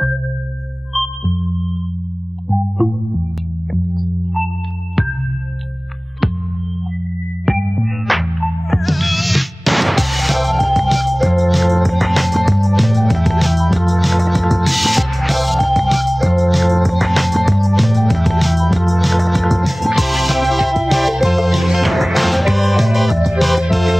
Bye.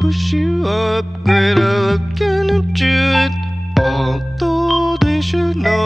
push you up, greater looking at you. Although they should know.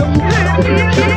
勇 士